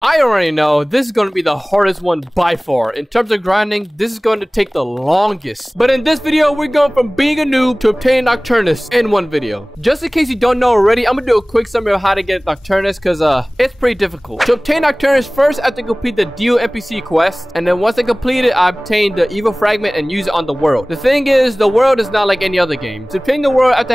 I already know this is going to be the hardest one by far. In terms of grinding, this is going to take the longest. But in this video, we're going from being a noob to obtaining Nocturnus in one video. Just in case you don't know already, I'm going to do a quick summary of how to get Nocturnus because uh, it's pretty difficult. To obtain Nocturnus, first I have to complete the Dio NPC quest. And then once I complete it, I obtain the Evil Fragment and use it on the world. The thing is, the world is not like any other game. To obtain the world, I have to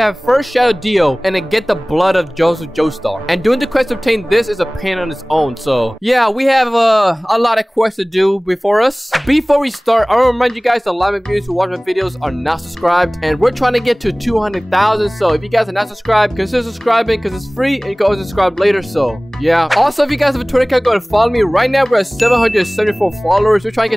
have first Shadow Dio and then get the blood of Joseph Joestar. And doing the quest to obtain this is a pain on its own, so yeah, we have uh, a lot of quests to do before us. Before we start, I want to remind you guys the live viewers who watch my videos are not subscribed. And we're trying to get to 200,000. So if you guys are not subscribed, consider subscribing because it's free and you can always subscribe later. So yeah. Also, if you guys have a Twitter account, go and follow me. Right now, we're at 774 followers. We're trying to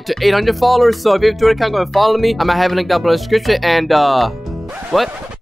get to 800 followers. So if you have a Twitter account, go and follow me. I might have a link down below in the description. And uh, what?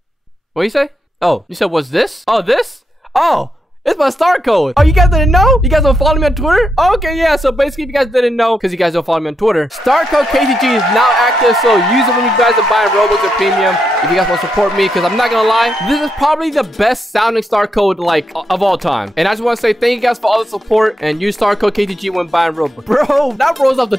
What you say? Oh, you said what's this? Oh, this? Oh, it's my star code. Oh, you guys didn't know? You guys don't follow me on Twitter? Okay, yeah. So basically, if you guys didn't know, because you guys don't follow me on Twitter, star code KTG is now active. So use it when you guys are buying Robux or Premium. If you guys want to support me, because I'm not gonna lie, this is probably the best sounding star code like of all time. And I just want to say thank you guys for all the support and use star code KTG when buying Robux. Bro, that rolls off the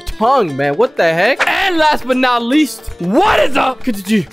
tongue, man. What the heck? And last but not least, what is up, KTG?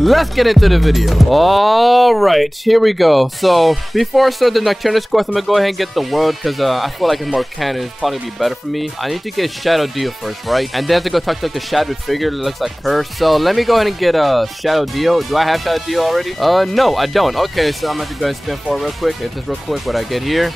Let's get into the video. All right, here we go. So before I start the Nocturnus quest, I'm gonna go ahead and get the world because uh, I feel like it's more canon. It's probably gonna be better for me. I need to get Shadow Dio first, right? And then to go talk to like the shadow figure that looks like her. So let me go ahead and get uh, Shadow Dio. Do I have Shadow Dio already? Uh, no, I don't. Okay, so I'm gonna have to go and spin for real quick. Get this real quick. What I get here?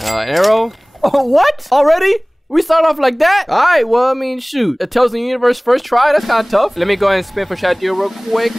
Uh, an arrow. Oh, what? Already? We start off like that? All right, well, I mean, shoot. It tells the universe first try. That's kind of tough. Let me go ahead and spin for Shadow Dio real quick.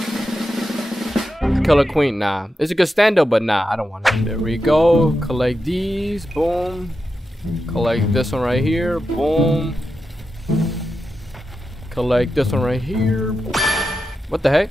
Killer Queen, nah. It's a good stand-up, but nah, I don't want it. There we go. Collect these. Boom. Collect this one right here. Boom. Collect this one right here. What the heck?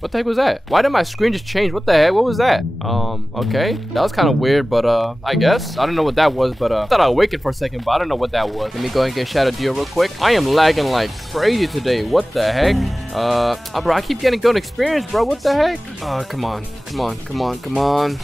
What the heck was that? Why did my screen just change? What the heck? What was that? Um, okay. That was kind of weird, but uh, I guess. I don't know what that was, but uh, I thought I awakened for a second, but I don't know what that was. Let me go and get Shadow Dio real quick. I am lagging like crazy today. What the heck? Uh, oh, bro, I keep getting good experience, bro. What the heck? Uh, come on. Come on. Come on. Come on.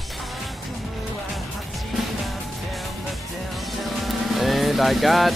And I got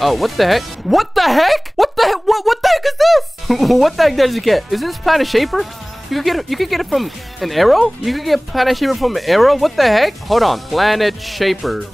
Oh, what the heck? What the heck? What the heck? What, what the heck is this? what the heck does it get? Is this Planet Shaper? You could get it. You could get it from an arrow. You could get Planet Shaper from an arrow. What the heck? Hold on, Planet Shaper.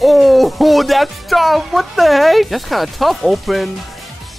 Oh, that's tough. What the heck? That's kind of tough. Open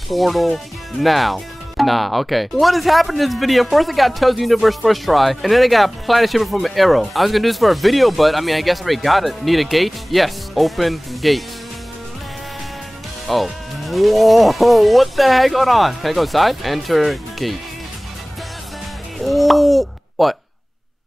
portal now. Nah, okay. What has happened in this video? First, I got Tales Universe first try, and then I got Planet Shaper from an arrow. I was gonna do this for a video, but I mean, I guess I already got it. Need a gate? Yes. Open gate. Oh. Whoa, what the heck? Hold on. Can I go inside? Enter gate. Oh. What?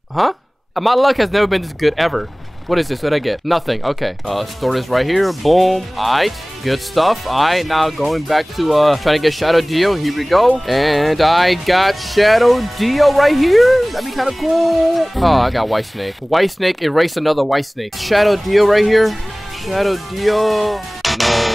Huh? My luck has never been this good ever. What is this? What did I get? Nothing. Okay. Uh, store this right here. Boom. Alright. Good stuff. Alright. Now going back to uh trying to get Shadow Dio. Here we go. And I got Shadow Dio right here. That'd be kind of cool. Oh, I got White Snake. White Snake erase another White Snake. Shadow Dio right here. Shadow Dio. No.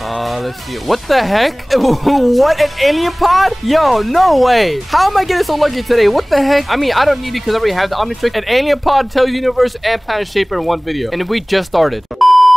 Uh, let's see. What the heck? what? An alien pod? Yo, no way. How am I getting so lucky today? What the heck? I mean, I don't need it because I already have the Omnitrix. An alien pod Tales Universe and planet shaper in one video. And we just started.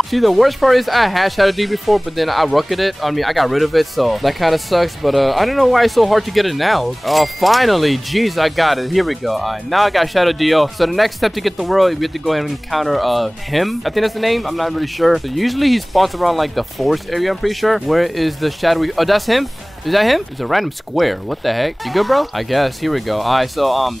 See, the worst part is I had Shadow D before, but then I rocked it. I mean, I got rid of it, so that kind of sucks. But uh, I don't know why it's so hard to get it now. Oh, finally. Jeez, I got it. Here we go. All right, now I got Shadow Dio. So the next step to get the world, we have to go and encounter uh, him. I think that's the name. I'm not really sure. So usually he spawns around like the forest area, I'm pretty sure. Where is the Shadow? Oh, that's him? Is that him? It's a random square. What the heck? You good, bro? I guess. Here we go. All right, so um,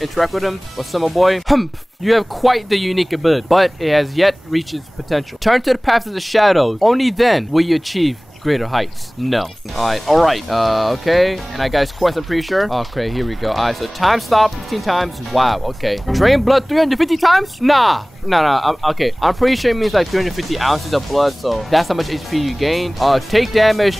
interact with him. What's up, my boy? Hump. You have quite the unique ability, but it has yet reached its potential. Turn to the path of the shadows. Only then will you achieve greater heights. No. All right. All right. Uh, okay. And I got his quest, I'm pretty sure. Okay, here we go. All right, so time stop 15 times. Wow. Okay. Drain blood 350 times? Nah. Nah, nah. I'm, okay. I'm pretty sure it means like 350 ounces of blood, so that's how much HP you gain. Uh, take damage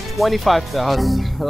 25,000.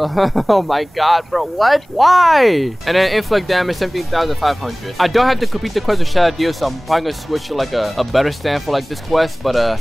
oh my god, bro. What? Why? And then inflict damage 17,500. I don't have to complete the quest with Shadow Dio, so I'm probably gonna switch to like a, a better stand for like this quest, but uh,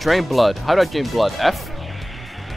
drain blood. How do I drain blood? F?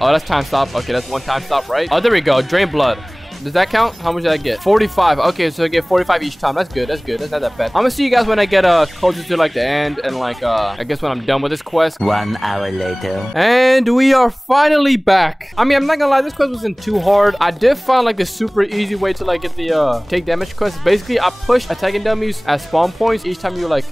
Oh, that's time stop. Okay, that's one time stop, right? Oh, there we go. Drain blood. Does that count? How much did I get? 45. Okay, so I get 45 each time. That's good. That's good. That's not that bad. I'm gonna see you guys when I get uh closer to like the end and like uh I guess when I'm done with this quest. One hour later. And we are finally back. I mean, I'm not gonna lie, this quest wasn't too hard. I did find like a super easy way to like get the uh take damage quest. Basically, I push attacking dummies at spawn points. Each time you like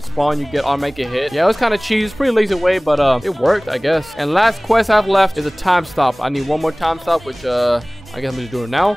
spawn, you get automatic hit. Yeah, it was kind of cheesy. It's Pretty lazy way, but uh, it worked, I guess. And last quest I have left is a time stop. I need one more time stop, which uh, I guess I'm just doing it now.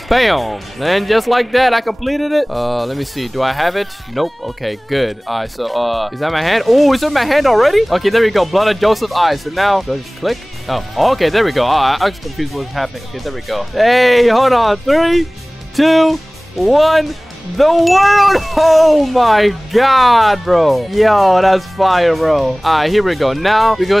Bam! And just like that, I completed it. Uh, let me see. Do I have it? Nope. Okay, good. All right, so, uh, is that my hand? Oh, is it my hand already? Okay, there we go. Blood of Joseph eyes. So now, just click? Oh, okay, there we go. Oh, I, I was confused what was happening. Okay, there we go. Hey, hold on. Three, two, one the world. Oh my god, bro. Yo, that's fire, bro. All right, here we go. Now we go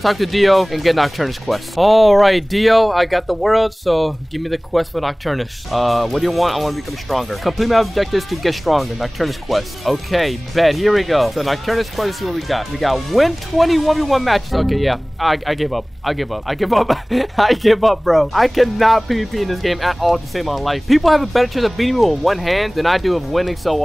talk to Dio and get Nocturnus quest. All right, Dio, I got the world, so give me the quest for Nocturnus. Uh, what do you want? I want to become stronger. Complete my objectives to get stronger. Nocturnus quest. Okay, bet. Here we go. So Nocturnus quest. See what we got. We got win 21 v 1 matches. Okay, yeah. I, I give up. I give up. I give up. I give up, bro. I cannot PvP in this game at all to save my life. People have a better chance of beating me with one hand than I do of winning. So,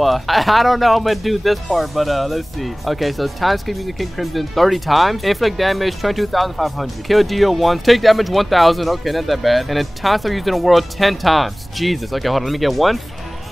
uh, I, I don't know I'm gonna do this part, but, uh, let's see. Okay, so time skip using King Crimson 30 times. Inflict damage 22,500. Kill Dio one, Take damage 1,000. Okay, not that bad. And then time stop using the world 10 times. Jesus. Okay, hold on. Let me get one.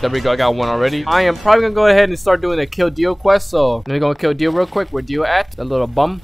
There we go. I got one already. I am probably gonna go ahead and start doing a kill Dio quest. So let me go kill Dio real quick. Where Dio at? That little bum.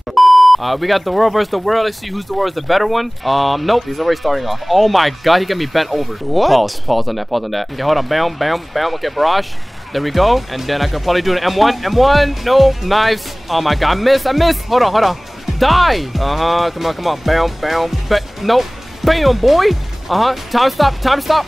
Uh, we got the world versus the world. Let's see who's the world is the better one. Um, nope. He's already starting off. Oh my god, he got me bent over. What? Pause. Pause on that. Pause on that. Okay, hold on. Bam, bam, bam. Okay, barrage. There we go. And then I can probably do an M1. M1. No. Knives. Oh my god. I missed. I missed. Hold on. Hold on. Die. Uh-huh. Come on. Come on. Bam, bam. Ba nope. Bam, boy. Uh-huh. Time stop. Time stop.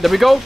There we go.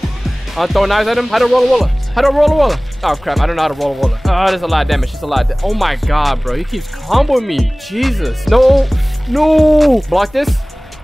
Uh, throw knives at him. How to roll a roller. How to roll a roller. Oh, crap. I don't know how to roll a roller. Uh, uh, oh, there's a lot of damage. There's a lot of Oh, my God, bro. He keeps comboing me. Jesus. No. No. Block this.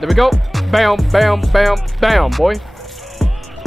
There we go. Bam, bam, bam, bam, boy.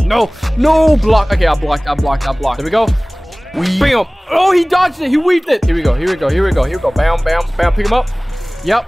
No. No. Block. Okay, I blocked. I blocked. I blocked. There we go. Bam. Oh, he dodged it. He weaved it. Here we go. Here we go. Here we go. Here we go. Bam, bam, bam. Pick him up. Yep.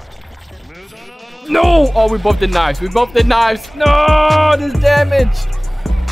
No. Oh, we both did knives. We both did knives. No. There's damage.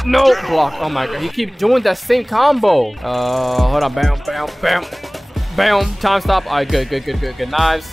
No block. Oh my god. He keep doing that same combo. Uh, hold on. Bam, bam, bam, bam. Time stop. All right, good, good, good, good, good. Knives.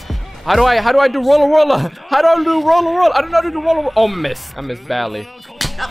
How do I, how do I do road roller? How do I do road roller? I don't know how to do road roller. Oh, miss. I miss badly.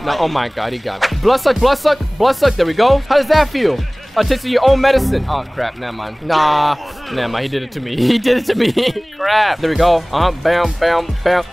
No, oh my god, he got me. Blood suck, blood suck, blood suck. There we go. How does that feel? Oh, it takes your own medicine. Oh, crap. Never mind. Nah. Never mind. He did it to me. He did it to me. crap. There we go. Uh-huh. Bam, bam, bam.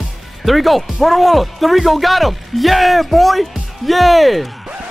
There we go. Road roller. There we go. Got him. Yeah, boy. Yeah!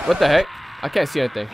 What the heck? I can't see anything.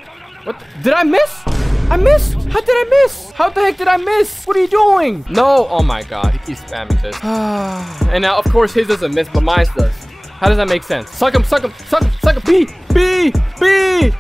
What? Did I miss? I missed? How did I miss? How the heck did I miss? What are you doing? No. Oh my god. He keeps spamming this. and now, of course, his doesn't miss, but mine does. How does that make sense? Suck him, suck him, suck him, suck him. B, B, B, B.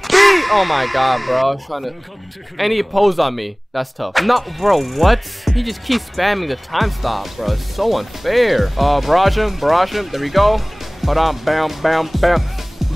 Oh my god, bro. I was trying to... And he posed on me. That's tough. No, bro, what? He just keeps spamming the time stop, bro. It's so unfair. Uh, barrage him, barrage him. There we go. Hold on. Bam, bam, bam.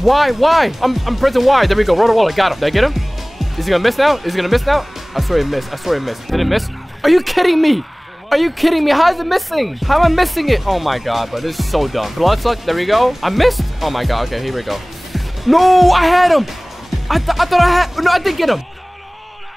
Why? Why? I'm, I'm pressing Y. There we go. Road roller. Got him. Did I get him? Is he gonna miss now? Is he gonna miss now? I swear he missed. I swear he missed. Did it miss? Are you kidding me? Are you kidding me? How is it missing? How am I missing it? Oh my god, bro. This is so dumb. Blood suck. There we go. I missed. Oh my god. Okay, here we go. No, I had him. I, th I thought I had. No, I did get him.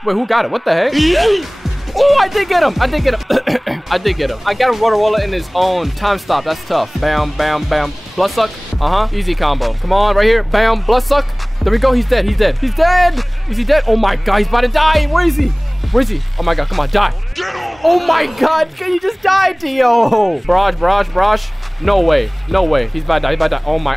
Wait, who got it? What the heck? Oh, I did get him. I did get him. I did get him. I got a road roller in his own time stop. That's tough. Bam, bam, bam. Blood suck. Uh-huh. Easy combo. Come on, right here. Bam, blood suck. There we go. He's dead. He's dead. He's dead. Is he dead? Oh my god. He's about to die. Where is he? Where is he? Oh my god. Come on. Die. Oh my god. Can you just die, Dio? Barrage, barrage, barrage. No way. No way. He's about to die. He's about to die. Oh my.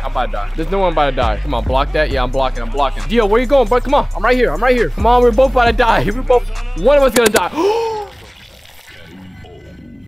I'm about to die. There's no one about to die. Come on. Block that. Yeah, I'm blocking. I'm blocking. Dio, where you going, bro? Come on. I'm right here. I'm right here. Come on. We're both about to die. We're both. One of us gonna die.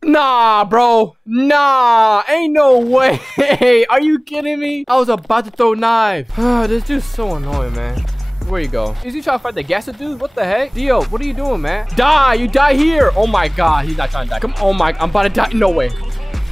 Nah, bro. Nah. Ain't no way. Are you kidding me? I was about to throw knife. this dude's so annoying, man. Where you go? Is he trying to fight the gas dude? What the heck? Dio, what are you doing, man? Die. You die here. Oh my god. He's not trying to die. Come Oh my. I'm about to die. No way.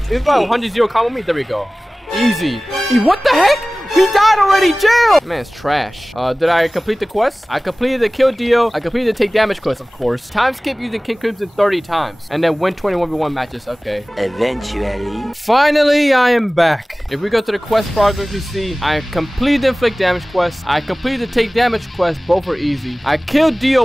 If I 100 zero combo me, there we go. Easy. E what the heck? He died already. Chill. Man's trash. Uh, did I complete the quest? I completed the kill Dio. I completed the take damage quest, of course. Time skip using King Crimson 30 times. And then win 21v1 matches. Okay. Eventually. Finally, I am back. If we go to the quest progress, you see I completed the inflict damage quest. I completed the take damage quest. Both are easy. I killed Dio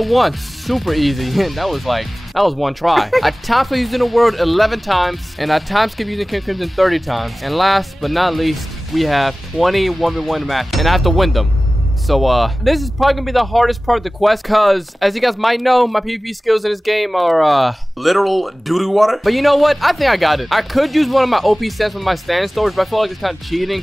once. Super easy. And that was like that was one try. I time skip using the world 11 times, and I time skip using King Crimson 30 times. And last but not least, we have 20 1v1 match, and I have to win them. So, uh, this is probably gonna be the hardest part of the quest, because, as you guys might know, my PvP skills in this game are, uh... Literal doo-doo water? But you know what? I think I got it. I could use one of my OP sets with my stand storage, but I feel like it's kind of cheating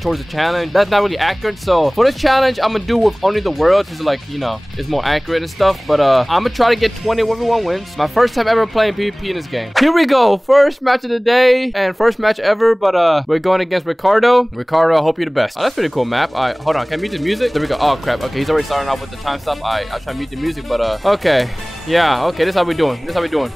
towards the challenge. That's not really accurate, so for this challenge, I'm gonna do with only the world, because, like, you know, it's more accurate and stuff. But, uh, I'm gonna try to get 20 1v1 wins. My first time ever playing PvP in this game. Here we go. First match of the day, and first match ever, but, uh, we're going against Ricardo. Ricardo, I hope you're the best. Oh, that's pretty cool map. All right, hold on. Can I mute the music? There we go. Oh, crap. Okay, he's already starting off with the time stop. I I'll try to mute the music, but uh, okay, yeah, okay. This how we doing. This how we doing.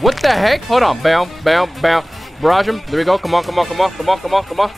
What the heck? Hold on. Bam, bam, bam. Barrage him. There we go. Come on, come on, come on, come on, come on, come on.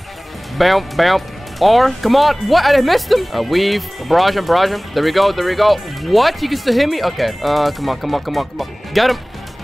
Bam, bam. R. Come on. What? I missed him. Uh, weave. Barrage him, barrage him. There we go. There we go. What? You can still hit me? Okay. Uh, come on, come on, come on, come on. Got him.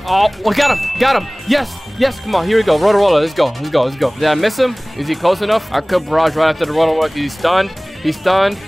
Oh, well, got him. Got him. Yes. Yes. Come on. Here we go. Road roller. Let's go. Let's go. Let's go. Did I miss him? Is he close enough? I could barrage right after the road roller. He's stunned. He's stunned.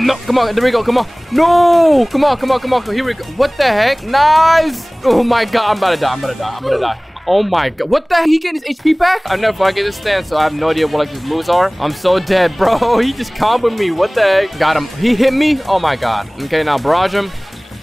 No, come on, there we go, come on. No, come on, come on, come on, here we go. What the heck? Nice. Oh my god, I'm about to die, I'm about to die, I'm about to die. Oh my god, what the heck? He getting his HP back? I never I get this stand, so I have no idea what like his moves are. I'm so dead, bro. He just comboed me. What the heck? Got him. He hit me. Oh my god. Okay, now barrage him.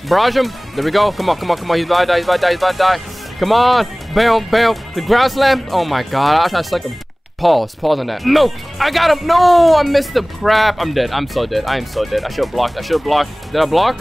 Barrage him. There we go. Come on, come on, come on. He's about to die. He's about to die. He's about to die. Come on. Bam, bam. The ground slam. Oh my god. I try to select him. Pause. Pause on that. No! I got him! No! I missed the Crap. I'm dead. I'm so dead. I am so dead. I should have blocked. I should have blocked. Did I block?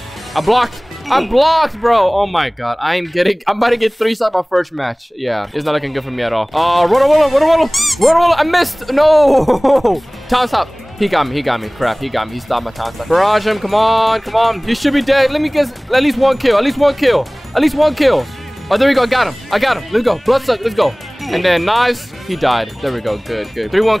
I blocked. I'm blocked, bro. Oh my god. I am getting... I'm about to get three stop my first match. Yeah. It's not looking good for me at all. Uh, roller, roller, roller, roller. Roller, roller. I missed. No! Time stop. He got me. He got me. Crap. He got me. He stopped my time. Barrage him. Come on. Come on. You should be dead. Let me get At least one kill. At least one kill. At least one kill. Oh, there we go. I Got him. I got him. Let's go. Bloodsuck. Let's go. And then knives. He died. There we go. Good, good. 3-1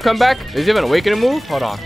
comeback. Is he even awakening move? Hold on.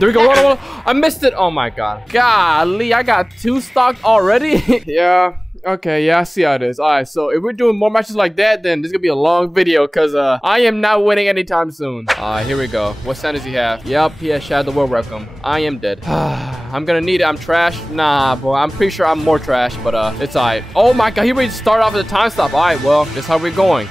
There we go. Roll, roll. I missed it. Oh my god. Golly, I got two stocked already. yeah. Okay, yeah, I see how it is. All right, so if we're doing more matches like that, then this is gonna be a long video because uh, I am not winning anytime soon. All right, here we go. What sound does he have? Yep, he has Shadow World Requiem. I am dead. I'm gonna need it. I'm trash. Nah, boy, I'm pretty sure I'm more trash, but uh, it's all right. Oh my god, he ready to start off with a time stop. All right, well, this is how we're going.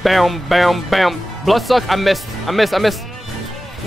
Bam, bam, bam. Bloodsuck. I missed. I missed. I missed.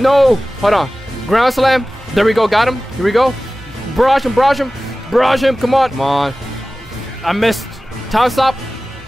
No. Hold on. Ground slam. There we go. Got him. Here we go. Barrage him. Barrage him. Barrage him. Come on. Come on. I missed. Time stop.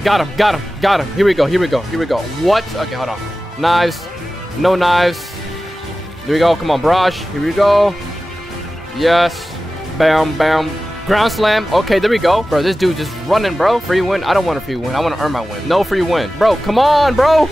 Got him. Got him. Got him. Here we go. Here we go. Here we go. What? Okay, hold on. Knives. No knives. There we go. Come on, barrage. Here we go. Yes. Bam, bam. Ground slam. Okay, there we go. Bro, this dude just running, bro. Free win. I don't want a free win. I want to earn my win. No free win. Bro, come on, bro.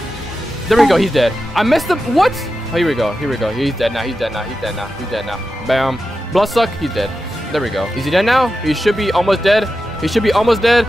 There we go. He's dead. I missed him. What? Oh, here we go. Here we go. He's dead now. He's dead now. He's dead now. He's dead now. Bam. Bloodsuck. He's dead. There we go. Is he dead now? He should be almost dead. He should be almost dead.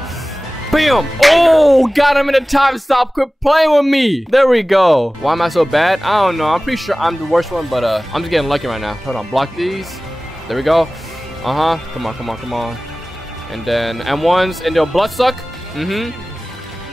Bam! Oh, got him in a time stop. Quit playing with me. There we go. Why am I so bad? I don't know. I'm pretty sure I'm the worst one, but uh, I'm just getting lucky right now. Hold on. Block these. There we go. Uh-huh. Come on, come on, come on. And then M1s and they'll bloodsuck. Mm-hmm.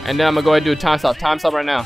And then I'm gonna go ahead and do a time stop. Time stop right now.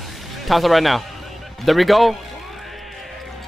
Time stop right now. There we go.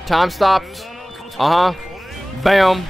Time stopped. Uh-huh. Bam.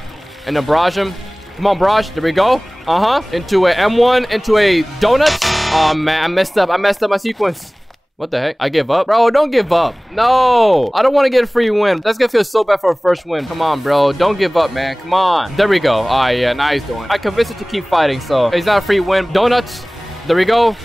And then barrage him. Come on, barrage. There we go. Uh-huh. Into a M1, into a donuts. Oh, man. I messed up. I messed up my sequence. What the heck? I give up? Bro, don't give up. No. I don't want to get a free win. That's going to feel so bad for a first win. Come on, bro. Don't give up, man. Come on. There we go. Right, yeah. Now he's doing. I convinced him to keep fighting, so he's not a free win. Donuts. There we go.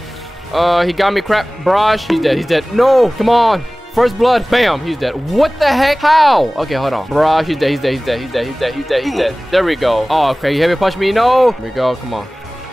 Uh, he got me crap. Barrage. He's dead. He's dead. No. Come on. First blood. Bam. He's dead. What the heck? How? Okay, hold on. Barrage. He's dead. He's dead. He's dead. He's dead. He's dead. He's dead. He's dead. There we go. Oh, okay. You heavy punch me? No. Here we go. Come on.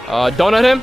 Uh, donut him.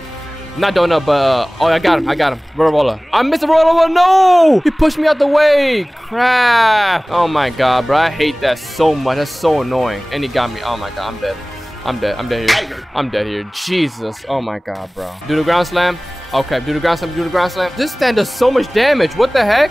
Not donut, but uh, oh, I got him. I got him. Road roller. I missed the road roller. No! He pushed me out the way. Crap. Oh my god, bro. I hate that so much. That's so annoying. And he got me. Oh my god, I'm dead. I'm dead. I'm dead here. I'm dead here. Jesus. Oh my god, bro. Do the ground slam. Okay, do the ground slam. Do the ground slam. This stand does so much damage. What the heck?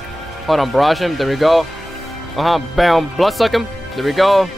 Hold on, barrage him. There we go. Uh-huh. Bam. Bloodsuck him. There we go.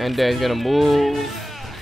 And then he's gonna move.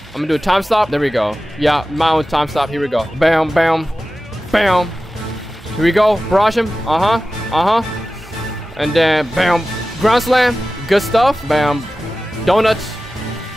I'm gonna do a time stop. There we go. Yeah, my own time stop. Here we go. Bam, bam, bam. Here we go. Barrage him. Uh huh. Uh huh. And then bam, ground slam. Good stuff. Bam, donuts.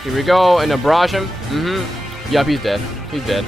Here we go. And then barrage him. Mm-hmm. Yup, he's dead. He's dead.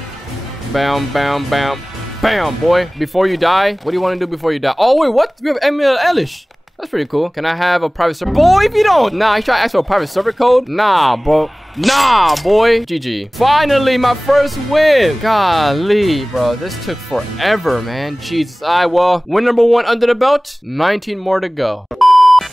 Bam, bam, bam, bam, boy. Before you die, what do you want to do before you die? Oh wait, what? We have Emil Elish. That's pretty cool. Can I have a private server? Boy, if you don't. Nah, you try to ask for a private server code? Nah, bro. Nah, boy. GG. Finally, my first win. Golly, bro. This took forever, man. Jesus. I well, win number one under the belt. 19 more to go.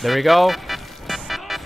There we go.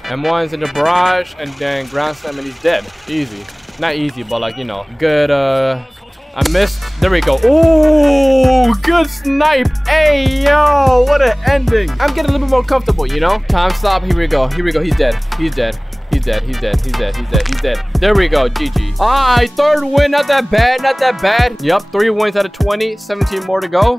M1's in the barrage, and then ground slam, and he's dead. Easy. Not easy, but like, you know, good, uh... I missed. There we go. Ooh, good snipe. Hey, yo, what an ending. I'm getting a little bit more comfortable, you know? Time stop. Here we go. Here we go. He's dead. He's dead. He's dead. He's dead. He's dead. He's dead. He's dead. There we go. GG. All right, third win. Not that bad. Not that bad. Yep, three wins out of 20. 17 more to go.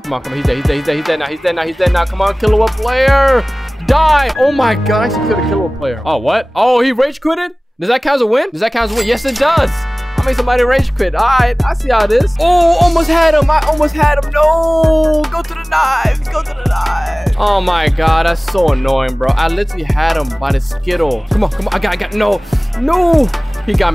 Come on, come on. He's dead. He's dead. He's dead. He's dead now. He's dead now. He's dead now. Come on, Kill a player. Die. Oh my god. I actually killed a player. Oh, what? Oh, he rage quitted? Does that count as a win? Does that count as a win? Yes, it does. I made somebody rage quit. All right, I see how it is. Oh, almost had him. I almost had him. No, go to the knife. Go to the knife. Oh my god, that's so annoying, bro. I literally had him by the skittle. Come on, come on. I got, I got. No, no. He got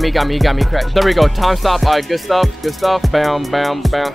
me. He got me. He got me. Correct. There we go. Time stop. All right, good stuff. Good stuff. Bam, bam, bam.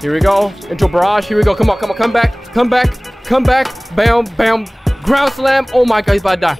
Here we go. Into barrage. Here we go. Come on, come on. Come back. Come back. Come back. Bam, bam. Ground slam. Oh my god, he's about to die.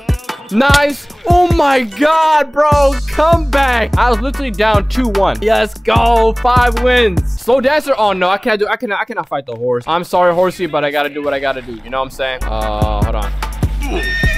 Nice. Oh my god, bro. Come back. I was literally down 2-1. Let's go. Five wins. Slow dancer. Oh no, I can't do I cannot I cannot fight the horse. I'm sorry, horsey, but I gotta do what I gotta do. You know what I'm saying? Uh hold on.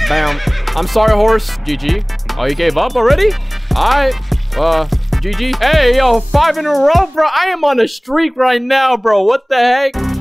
Bam. I'm sorry, horse. GG. Oh, you gave up already? Alright. Uh GG. Hey, yo, five in a row, bro. I am on a streak right now, bro. What the heck?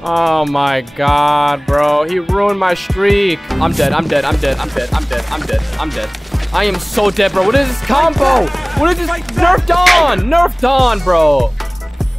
Oh my god, bro. He ruined my streak. I'm dead. I'm dead. I'm dead. I'm dead. I'm dead. I'm dead. I'm dead. I am so dead, bro. What is this combo? What is this? Nerfed on. Nerfed on, bro.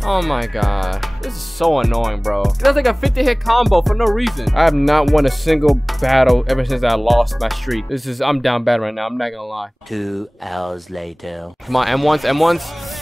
Oh my god. This is so annoying, bro. That's like a 50 hit combo for no reason. I have not won a single battle ever since I lost my streak. This is, I'm down bad right now. I'm not gonna lie. Two hours later. Come on, M1s, M1s.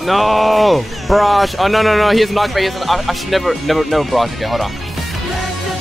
No! Barrage. Oh, no, no, no. He has knockback. He has an, I, I should never, never, never barrage again. Hold on.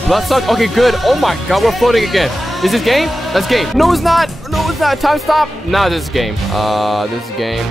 Blood suck. Okay, good. Oh my god, we're floating again. Is this game? That's game. No, it's not. No, it's not. Time stop. Nah, this is game. Uh, this is game.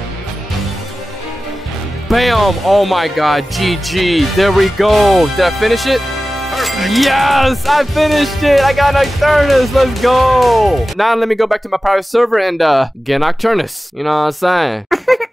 Bam. Oh my god. GG. There we go. Did I finish it? Yes, I finished it. I got Nocturnus. Let's go. Now let me go back to my private server and uh get Nocturnus. You know what I'm saying?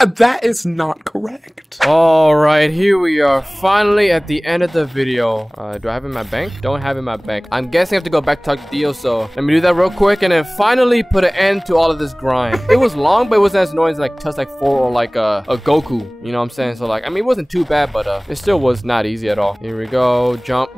That is not correct. All right, here we are, finally at the end of the video. Uh, do I have in my bank? Don't have in my bank. I'm guessing I have to go back to Dio, so let me do that real quick and then finally put an end to all of this grind. it was long, but it wasn't as annoying as like Tusk like 4 or like uh, a Goku. You know what I'm saying? So like, I mean, it wasn't too bad, but uh, it still was not easy at all. Here we go, jump,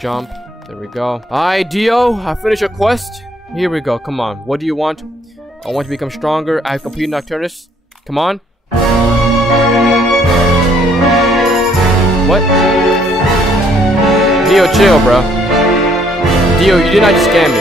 jump. There we go. All right, Dio, I finished your quest. Here we go. Come on. What do you want? I want to become stronger. I have completed Nocturnus. Come on. What? Dio, chill, bro. Dio, you did not just scam me.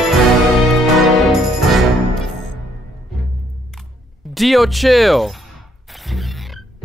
Dio, chill.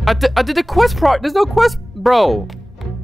I, I did the quest pro- There's no quest- Bro.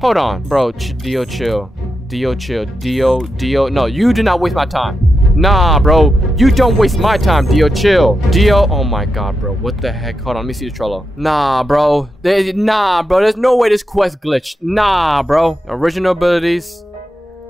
Hold on, bro. Ch Dio, chill. Dio, chill. Dio, Dio. No, you do not waste my time. Nah, bro. You don't waste my time, Dio. Chill. Dio. Oh my god, bro. What the heck? Hold on. Let me see the Trello. Nah, bro. There, nah, bro. There's no way this quest glitched. Nah, bro. Original abilities.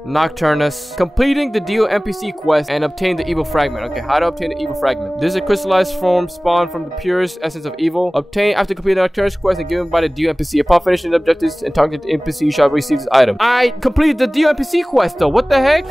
Nocturnus. Completing the Dio NPC quest and obtain the evil fragment. Okay, how to obtain the evil fragment. This is a crystallized form spawned from the purest essence of evil. Obtain after completing the Nocturnus quest and given by the Dio NPC. Upon finishing the objectives and talking to the NPC, you shall receive this item. I completed the Dio NPC quest though. What the heck?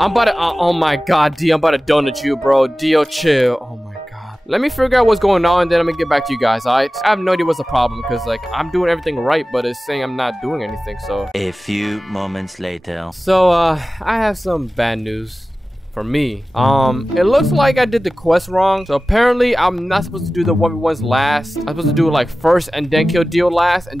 I'm about to, uh, oh my god, Dio, I'm about to donut you, bro. Dio, chill. Oh my god. Let me figure out what's going on, and then I'm gonna get back to you guys, alright? I have no idea what's the problem, because, like, I'm doing everything right, but it's saying I'm not doing anything, so. A few moments later. So, uh, I have some bad news. For me. Um, it looks like I did the quest wrong. So apparently I'm not supposed to do the 1v1s last. I'm supposed to do like first and then kill Dio last and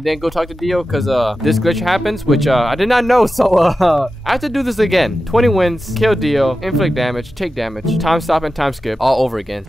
then go talk to Dio because uh this glitch happens, which uh I did not know. So uh I have to do this again. 20 wins, kill Dio, inflict damage, take damage, time stop and time skip all over again.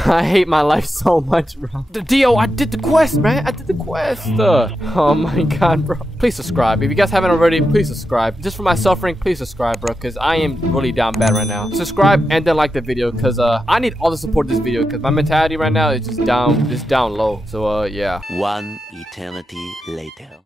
I hate my life so much, bro. The Dio, I did the quest, man. I did the quest. Uh, oh my god, bro. Please subscribe. If you guys haven't already, please subscribe. Just for my suffering, please subscribe, bro. Because I am really down bad right now. Subscribe and then like the video. Because uh, I need all the support this video. Because my mentality right now is just down, just down low. So uh, yeah. One eternity later.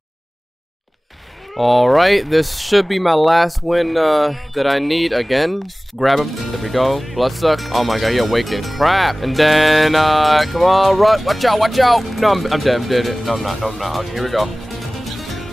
All right, this should be my last win uh, that I need again. Grab him. There we go. Bloodsuck. Oh my god, he awakened. Crap. And then, uh, come on, run. Watch out, watch out. No, I'm, I'm dead. I'm dead. No, I'm not. No, I'm not. Okay, here we go.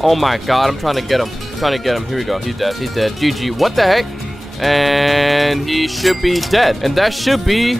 Oh my god, I'm trying to get him. I'm trying to get him. Here we go. He's dead. He's dead. GG. What the heck? And he should be dead. And that should be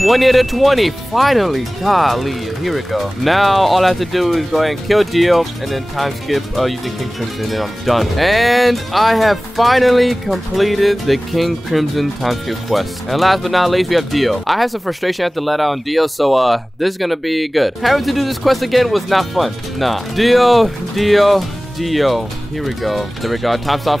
20 to 20. Finally. Golly. Here we go. Now, all I have to do is go ahead and kill Dio and then time skip uh, using King Crimson and I'm done. And I have finally completed the King Crimson time skip quest. And last but not least, we have Dio. I had some frustration had to let out on Dio, so uh, this is gonna be good. Having to do this quest again was not fun. Nah. Dio, Dio, Dio. Here we go. There we go. Time stop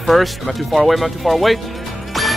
first. Am I too far away? Am I too far away?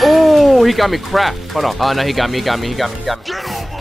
Oh, he got me crap. Hold on. Oh, no, he got me, he got me, he got me, he got me.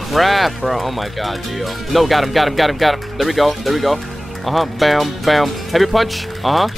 Crap, bro. Oh, my God, Dio. No, got him, got him, got him, got him. There we go, there we go. Uh-huh, bam, bam. Heavy punch. Uh-huh.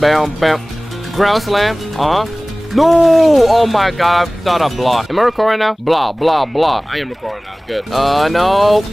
Bam, bam. Ground slam. Uh-huh. No! Oh, my God, I thought I blocked. Am I recording now? Blah, blah, blah. I am recording now. Good. Uh, no.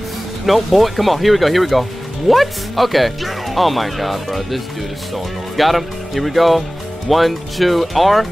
No, boy. Come on, here we go, here we go. What? Okay. Oh, my God, bro. This dude is so annoying. Got him. Here we go. One, two, R.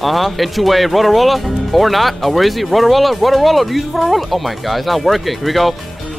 Uh-huh. Into a Road Roller. Or not. Uh, where is he? Road Roller? Rotorola. Use Road Roller. Oh my god, it's not working. Here we go.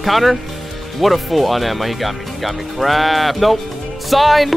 Counter. What a fool. Oh, no, he got me. He got me. Crap. Nope. Sign.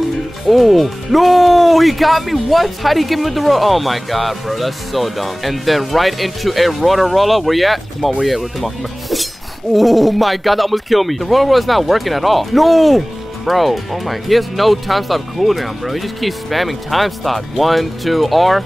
Oh. No, he got me. What? How'd he give me the road? Oh my god, bro. That's so dumb. And then right into a Road Roller. Where you at? Come on, where you at? Where? Come on, come on. Oh my god, that almost killed me. The Road Roller is not working at all. No. Bro, oh my, he has no time stop cooldown, bro. He just keeps spamming time stop. One, two, R.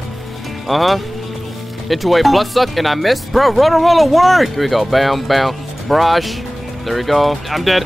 Uh-huh. Into a blood suck and I missed. Bro, Road Roller work! Here we go. Bam, bam. Barrage. There we go. I'm dead.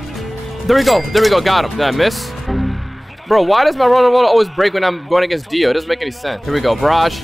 There we go. There we go. Got him. Did I miss? Bro, why does my Road Roller always break when I'm going against Dio? It doesn't make any sense. Here we go. Barrage.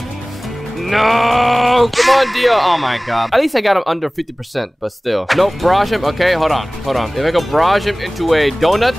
No! Come on, Dio. Oh, my God. At least I got him under 50%, but still. Nope. Barrage him. Okay, hold on. Hold on. If I go barrage him into a donut,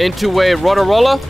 into a Road Roller,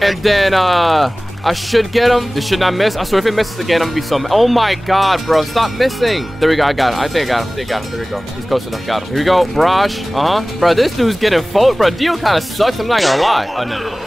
and then, uh... I should get him. This should not miss. I swear if it misses again, I'm gonna be so mad. Oh my god, bro. Stop missing. There we go. I got him. I think I got him. I think I got him. There we go. He's close enough. Got him. Here we go. Barrage. Uh-huh. Bro, this dude's getting fold. Bro, Dio kind of sucks. I'm not gonna lie. Oh, no.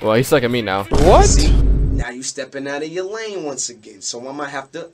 Well, he's sucking me now. What? See, now you stepping out of your lane once again, so I might have to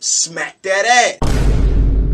smack that ass.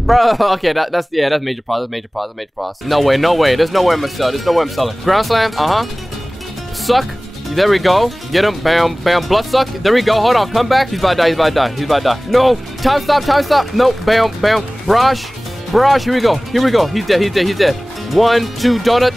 Bro, okay, that, that's, yeah, that's major pause, that's major pause, that's major pause. No way, no way, there's no way I'm gonna sell, there's no way I'm selling. Ground slam, uh-huh. Suck, there we go. Get him. Bam, bam. Bloodsuck. There we go. Hold on. Come back. He's about to die. He's about to die. He's about to die. No. Time stop. Time stop. No. Bam, bam. Barrage. Barrage. Here we go. Here we go. He's dead. He's dead. He's dead. One, two, donut.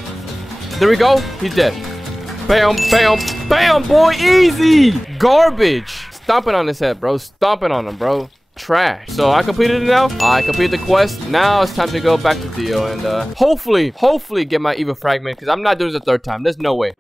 There we go. He's dead. Bam, bam, bam, boy. Easy. Garbage. Stomping on his head, bro. Stomping on him, bro trash. So I completed it now. I completed the quest. Now it's time to go back to Dio and uh, hopefully, hopefully get my evil fragment because I'm not doing this a third time. There's no way.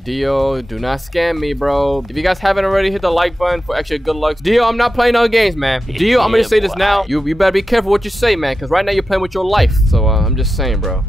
Dio, do not scam me, bro. If you guys haven't already, hit the like button for extra good luck. Dio, I'm not playing no games, man. Dio, I'm gonna say this now. You, you better be careful what you say, man, because right now you're playing with your life. So uh, I'm just saying, bro.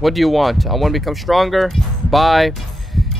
What do you want? I want to become stronger. Bye.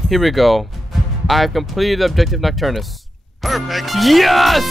Here we go. I have completed Objective Nocturnus. Perfect. Yes!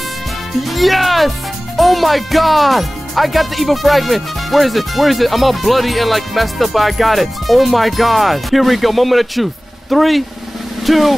Yes! Oh my god! I got the evil fragment. Where is it? Where is it? I'm all bloody and like messed up, but I got it. Oh my god. Here we go. Moment of truth. Three, two,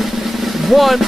one.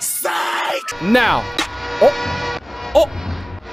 Psych! Now. Oh. Oh.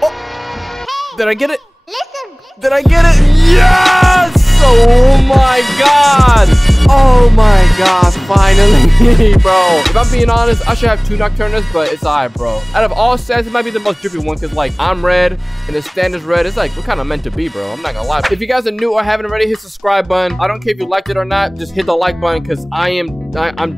Oh. Did I get it? Listen. Did I get it? Yes! Oh my god! Oh my god, finally, bro. If I'm being honest, I should have two Nocturnus, but it's alright, bro. Out of all sets, it might be the most drippy one, because, like, I'm red, and the stand is red. It's like, we're kind of meant to be, bro. I'm not gonna lie. If you guys are new or haven't already, hit subscribe button. I don't care if you liked it or not. Just hit the like button, because I am, I, I'm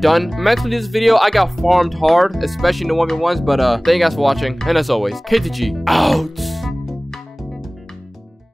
done. Mentally, this video, I got farmed hard, especially in the 1v1s, but, uh, thank you guys for watching, and as always, KTG, out.